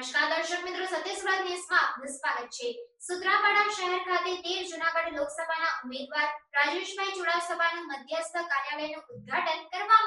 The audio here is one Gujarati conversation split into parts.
નમસ્કાર દર્શક મિત્રો સતીશ વ્રત ન્યૂઝમાં આપનું સ્વાગત છે. સુત્રાપાડા શહેર ખાતે તેર જુનાગઢ લોકસભાના ઉમેદવાર રાજેશભાઈ ચુડાસમાનું મધ્યસ્થ કાર્યાલયનું ઉદ્ઘાટન કરવામાં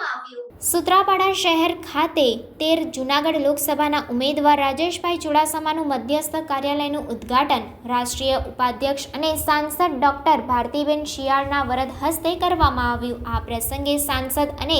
સુત્રાપાડા શહેર ખાતે તેર જુનાગઢ લોકસભાના ઉમેદવાર રાજેશભાઈ ચુડાસમાનું મધ્યસ્થ કાર્યાલયનું ઉદ્ઘાટન રાષ્ટ્રીય ઉપાધ્યક્ષ અને સાંસદ ડોક્ટર ભારતીબેન શિયાળના વરદ હસ્તે કરવામાં આવ્યું. આ પ્રસંગે સાંસદ અને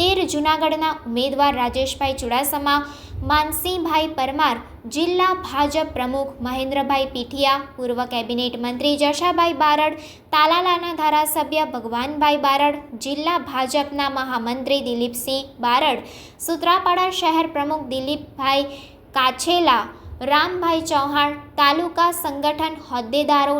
તેર જુનાગઢના ઉમેદવાર રાજેશભાઈ ચુડાસમા માનસિંહભાઈ પરમાર જિલ્લા ભાજપ પ્રમુખ મહેન્દ્રભાઈ પીઠિયા, પૂર્વ કેબિનેટ મંત્રી જશાભાઈ બારડ, તાલાલાના ધારાસભ્ય ભગવાનભાઈ બારડ, જિલ્લા ભાજપના મહામંત્રી દિલીપસિંહ બારડ, સુત્રાપાડા શહેર પ્રમુખ દિલીપભાઈ કાછેલા, રામભાઈ ચૌહાણ, તાલુકા સંગઠન હોદ્દેદારો,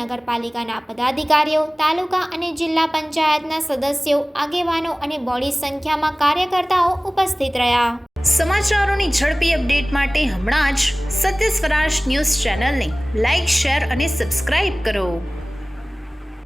નગરપાલિકાના પદાધિકારીઓ, તાલુકા અને જિલ્લા પંચાયતના સદસ્યો, આગેવાનો અને બોડી સંખ્યામાં કાર્યકર્તાઓ ઉપસ્થિત રહ્યા. સમાચારોની ઝડપી અપડેટ માટે હમણાં જ સત્ય સ્વરાજ ન્યૂઝ ચેનલને લાઇક શેર અને સબસ્ક્રાઇબ કરો.